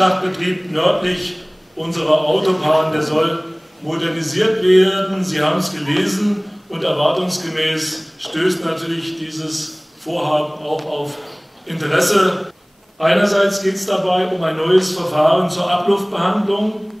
Schlachtbetrieb nördlich unserer Autobahn, der soll modernisiert werden. Sie haben es gelesen und erwartungsgemäß stößt natürlich dieses Vorhaben auch auf Interesse. Einerseits geht es dabei um ein neues Verfahren zur Abluftbehandlung.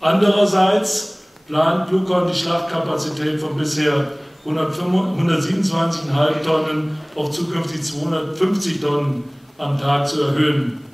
Andererseits plant Blucon die Schlachtkapazität von bisher 127,5 Tonnen auf zukünftig 250 Tonnen am Tag zu erhöhen.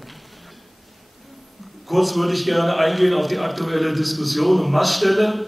Kurz würde ich gerne eingehen auf die aktuelle Diskussion um Maststelle.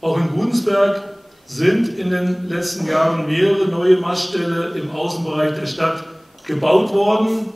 Auch in Gudensberg sind in den letzten Jahren mehrere neue Mastställe im Außenbereich der Stadt gebaut worden.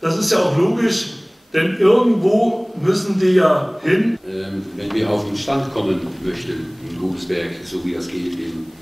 Das ist ja auch logisch, denn irgendwo müssen die ja hin. Ähm, wenn wir auf den Stand kommen möchten in Gudensberg, so wie das geht in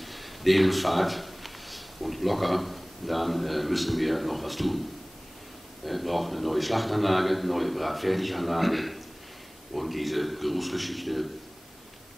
Delensfahrt und Blocker, dann äh, müssen wir noch was tun. Wir brauchen eine neue Schlachtanlage, eine neue Bratfertiganlage und diese Berufsgeschichte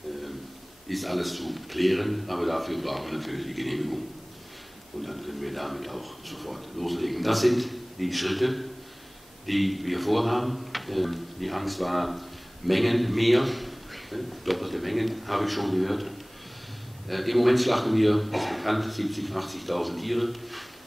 äh, ist alles zu klären, aber dafür brauchen wir natürlich die Genehmigung. Und dann können wir damit auch sofort loslegen. Das sind die Schritte, die wir vorhaben. Ähm, die Angst war Mengen mehr, doppelte Mengen habe ich schon gehört. Äh, Im Moment schlachten wir, ist bekannt, 70.000, 80.000 Tiere.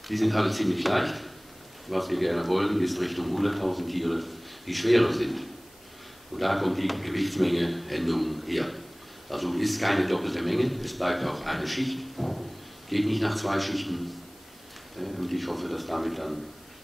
Die sind alle ziemlich leicht. Was wir gerne wollen, ist Richtung 100.000 Tiere, die schwerer sind. Und da kommt die Gewichtsmenge Änderung her. Also ist keine doppelte Menge, es bleibt auch eine Schicht, geht nicht nach zwei Schichten. Äh, und ich hoffe, dass damit dann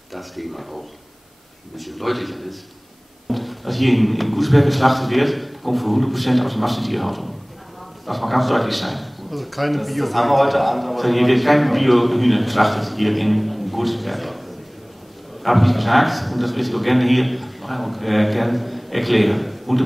das Thema auch ein bisschen deutlicher ist. Was hier in, in Goesberg geschlachtet wird, kommt für 100% aus der Massentierhaltung. Das mag ganz deutlich sein. Also keine Bio. Das haben wir heute Abend aber Also hier wird keine Bio-Hühner geschlachtet hier in, Goesberg. Habe ich gesagt und das will ich auch gerne hier noch einmal äh, gerne erklären. 100%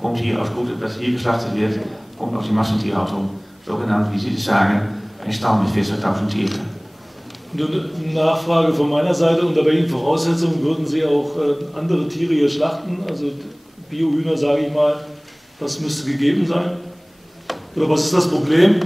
kommt hier aus Gut, dass hier geschlachtet wird, kommt aus die Massentierhaltung. Zogenaamd, wie Sie das sagen, ein Stall mit 40.000 Tieren. Eine Nachfrage von meiner Seite. Unter welchen Voraussetzungen würden Sie auch äh, andere Tiere hier schlachten? Also Biohühner, sage ich mal, was müsste gegeben sein? Oder was ist das Problem?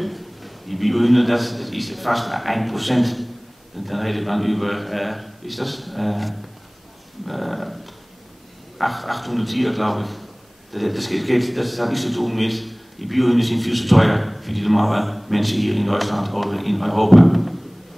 Die Biohühner, das, das ist fast 1%. Und dann redet man über, äh, ist das, äh, äh, 800 Tiere, glaube ich. Das, geht, das hat nichts zu tun mit, die Biohühner sind viel zu teuer für die normale Menschen hier in Deutschland oder in Europa.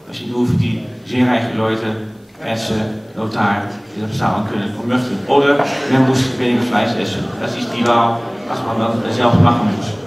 Als je nur für die sehr reiche Leute, Ärzte, Notar, die das bezahlen können und möchten. Oder man muss weniger Fleisch essen. Das ist die Wahl, was man dann zelf machen muss.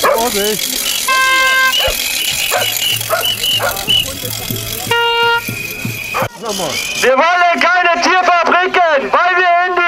Vorsicht! Wir wollen keine Tierfabriken, weil wir in